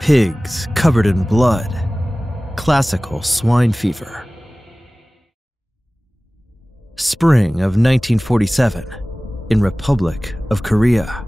pigs covered in blood, classical swine fever. Spring of 1947 in Republic of Korea.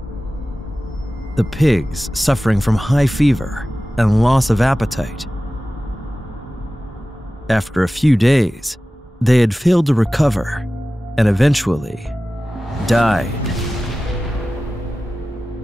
The pigs suffering from high fever and loss of appetite. After a few days, they had failed to recover and eventually died.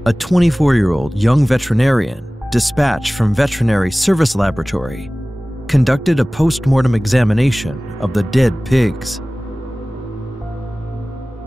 A 24 year old young veterinarian dispatched from Veterinary Service Laboratory conducted a post mortem examination of the dead pigs.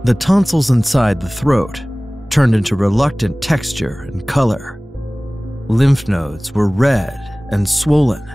The tonsils inside the throat turned into reluctant texture and color. Lymph nodes were red and swollen,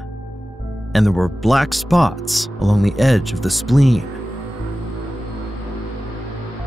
and there were black spots along the edge of the spleen.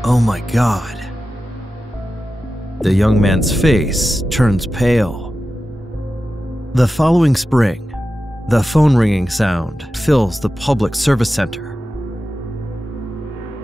Oh my god. The young man's face turns pale. The following spring, the phone ringing sound fills the public service center.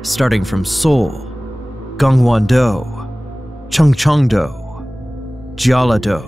Starting from Seoul, Gangwon-do, Chungcheong-do, Jeolla-do,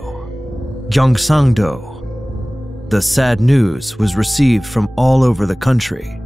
Gyeongsang-do, the sad news was received from all over the country.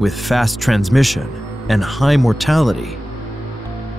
With fast transmission and high mortality,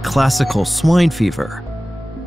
classical swine fever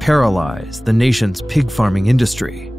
paralyzed the nation's pig farming industry,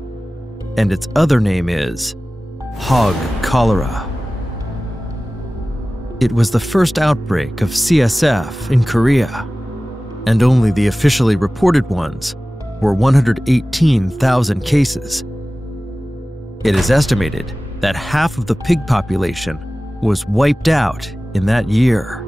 and its other name is hog cholera. It was the first outbreak of CSF in Korea, and only the officially reported ones were 118,000 cases. It is estimated that half of the pig population was wiped out in that year.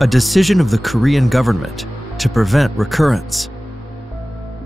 A decision of the Korean government to prevent recurrence.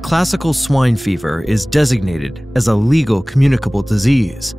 Classical swine fever is designated as a legal communicable disease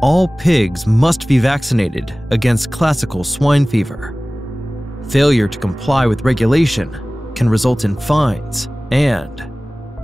all pigs must be vaccinated against classical swine fever. Failure to comply with regulation can result in fines, and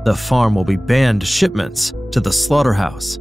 the farm will be banned shipments to the slaughterhouse.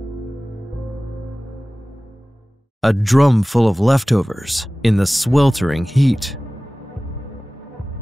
A drum full of leftovers in the sweltering heat.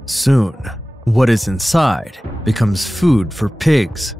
Soon, what is inside becomes food for pigs,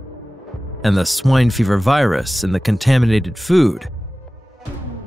and the swine fever virus in the contaminated food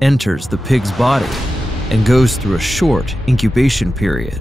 enters the pig's body and goes through a short incubation period.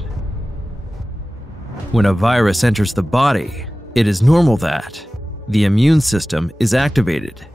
When a virus enters the body, it is normal that the immune system is activated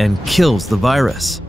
and kills the virus.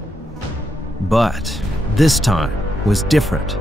But this time was different.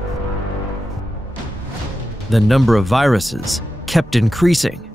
The number of viruses kept increasing,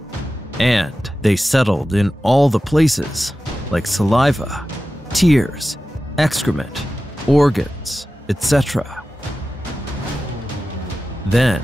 and they settled in all the places like saliva, tears, excrement, organs, etc. Then,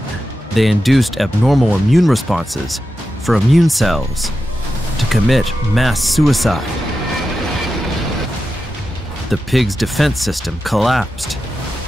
they induced abnormal immune responses for immune cells to commit mass suicide. The pig's defense system collapsed,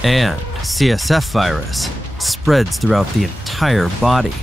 and CSF virus spreads throughout the entire body,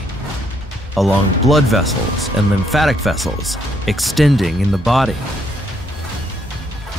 along blood vessels and lymphatic vessels extending in the body.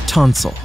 Tonsil,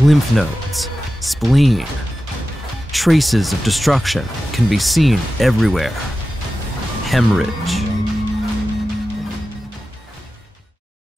lymph nodes, spleen. Traces of destruction can be seen everywhere. Hemorrhage.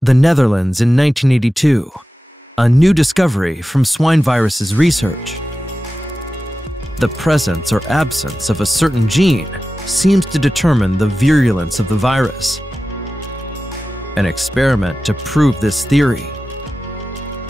The Netherlands in 1982. A new discovery from swine viruses research. The presence or absence of a certain gene seems to determine the virulence of the virus. An experiment to prove this theory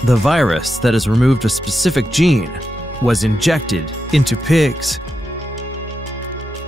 the virus that has removed a specific gene was injected into pigs.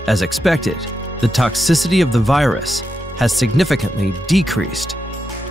As expected, the toxicity of the virus has significantly decreased,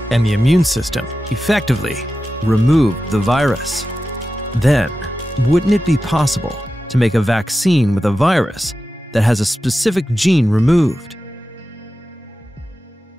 and the immune system effectively removed the virus. Then, wouldn't it be possible to make a vaccine with a virus that has a specific gene removed?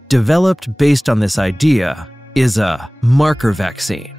Developed based on this idea is a marker vaccine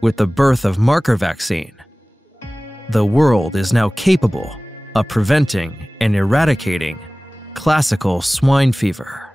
with the birth of marker vaccine, the world is now capable of preventing and eradicating classical swine fever.